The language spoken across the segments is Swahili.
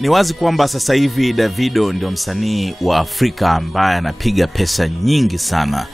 Ni wazi kwamba sasa hivi Davido ndio msanii wa Afrika ambaye anapiga pesa nyingi sana.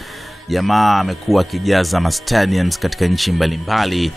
Jamaa amekuwa akijaza mastadiums katika nchi mbalimbali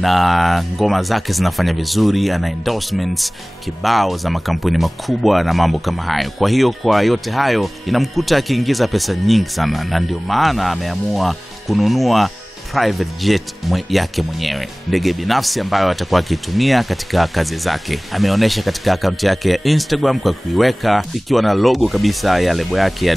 na ngoma zake zinafanya vizuri, ana endorsements kibao za makampuni makubwa na mambo kama hayo. Kwa hiyo kwa yote hayo inamkuta akiingiza pesa nyingi sana, na ndio maana ameamua kununua private jet mwe, yake mwenyewe, ndege binafsi ambayo atakuwa akitumia katika kazi zake. Ameonyesha katika akaunti yake ya Instagram kwa kuiweka ikiwa na logo kabisa ya lebo yake ya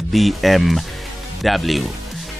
DMW.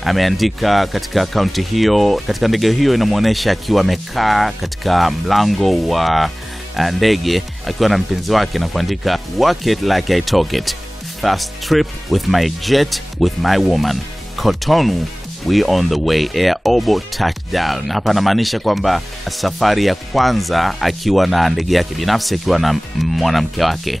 Ameandika katika akaunti hiyo, katika ndege hiyo inamwonyesha akiwa amekaa katika mlango wa uh, ndege akiwa na mpenzi wake na kuandika work it like I talk it fast trip with my jet with my woman Cotonou we on the way air obo touchdown. Hapa anamaanisha kwamba safari ya kwanza akiwa na ndege yake binafsi akiwa na mwanamke wake,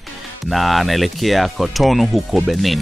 na anaelekea kotonu huko Benin,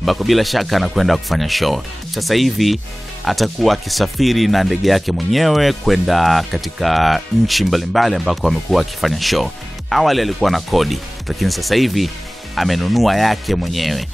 ambako bila shaka anakwenda kufanya show. Sasa hivi atakuwa akisafiri na ndege yake mwenyewe kwenda katika nchi mbalimbali ambako amekuwa akifanya show. Awali alikuwa na kodi, lakini sasa hivi amenunua yake mwenyewe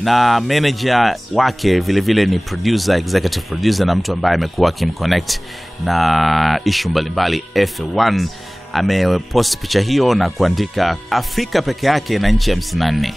na manager wake vilevile vile ni producer, executive producer na mtu ambaye amekuwa akimconnect na ishu mbalimbali. F1 amepost picha hiyo na kuandika Afrika peke yake na nchi 54,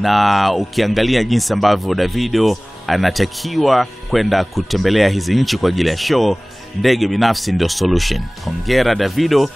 na ukiangalia jinsi ambavyo Davido anatakiwa kwenda kutembelea hizi nchi kwa ajili ya show, ndege binafsi ndio solution. Hongera Davido,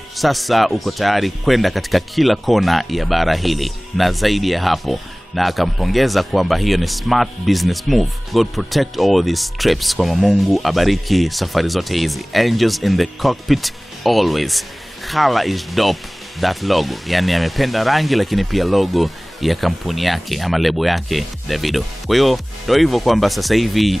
sasa uko tayari kwenda katika kila kona ya bara hili na zaidi ya hapo na akampongeza kwamba hiyo ni smart business move. God protect all these trips, kwamba Mungu abariki safari zote hizi. Angels in the cockpit always. Color is dope, that logo. Yani amependa rangi, lakini pia logo ya kampuni yake ama lebo yake Davido. Kwa hiyo ndo hivyo kwamba sasa hivi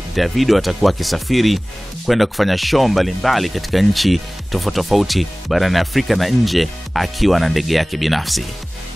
Davido atakuwa akisafiri kwenda kufanya show mbalimbali katika nchi tofauti tofauti barani Afrika na nje akiwa na ndege yake binafsi.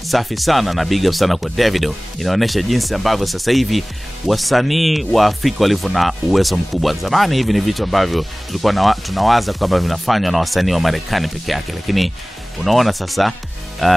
Safi sana na big up sana kwa Davido. Inaonyesha jinsi ambavyo sasa hivi wasanii wa Afrika walivyo na uwezo mkubwa. Zamani hivi ni vitu ambavyo tulikuwa na, tunawaza kwamba vinafanywa na wasanii wa Marekani peke yake, lakini unaona sasa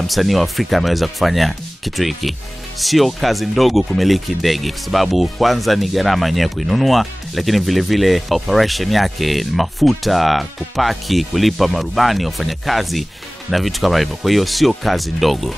msanii um, wa Afrika ameweza kufanya kitu hiki. Sio kazi ndogo kumiliki ndege, kwa sababu kwanza ni gharama yenyewe kuinunua, lakini vilevile vile operation yake, mafuta, kupaki, kulipa marubani, wafanyakazi na vitu kama hivyo. Kwa hiyo sio kazi ndogo.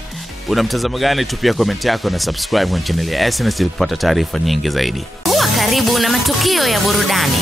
Una mtazamo gani? Tupia komenti yako na subscribe kwenye chaneli ya SnS ili kupata taarifa nyingi zaidi. Kuwa karibu na matukio ya burudani,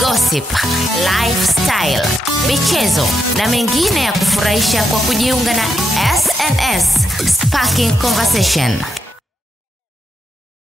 gossip, lifestyle, michezo na mengine ya kufurahisha kwa kujiunga na SnS Sparking Conversation.